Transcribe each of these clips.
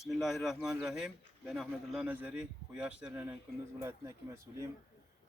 Bismillahirrahmanirrahim. Ben Ahmedullah Nazeri. Bu yaş derneğinin Kunduz vilayetindeki mesulüyüm.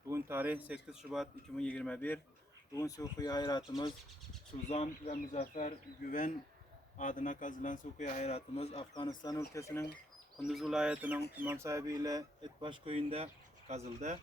Bugün tarih 8 Şubat 2021. Bugün Sufi hayratımız Suzan ve Muzaffer Güven adına kazılan Sufi hayratımız Afganistan ülkesinin Kunduz vilayetinin imam sahibi ile Etbaş köyünde kazıldı.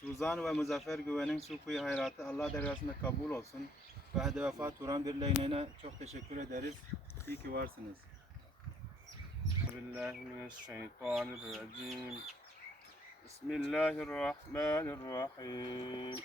Suzan ve Muzaffer Güven'in Sufi hayratı Allah dergasında kabul olsun. Ve Hadi Vefa Turan Birliği'ne çok teşekkür ederiz. İyi ki varsınız. بالله من الشيطان الرجيم بسم الله الرحمن الرحيم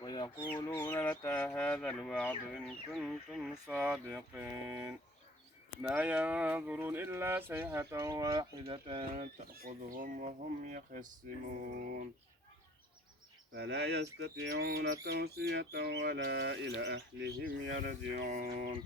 ويقولون متى هذا الوعد إن كنتم صادقين ما ينظرون إلا صيحة واحدة تأخذهم وهم يخصمون فلا يستطيعون توصية ولا إلى أهلهم يرجعون.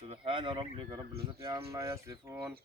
سبحان ربك رب العزة عما يصفون.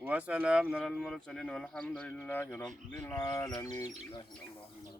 وسلام على المرسلين والحمد لله رب العالمين. لا إله إلا الله ربنا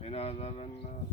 قنا عذاب النار.